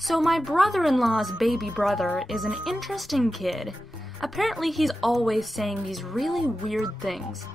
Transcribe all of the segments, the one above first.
So, my brother in law's baby brother is an interesting kid. Apparently, he's always saying these really weird things.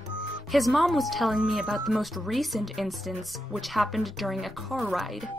His mom was telling me about the most recent instance, which happened during a car ride.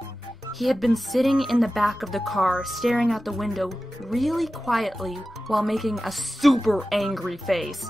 He had been sitting in the back of the car, staring out the window really quietly while making a super angry face.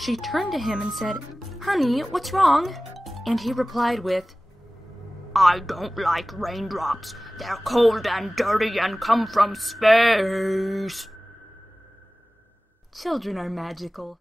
She turned to him and said, Honey, what's wrong? And he replied with, I don't like raindrops. They're cold and dirty and come from space. Children are magical.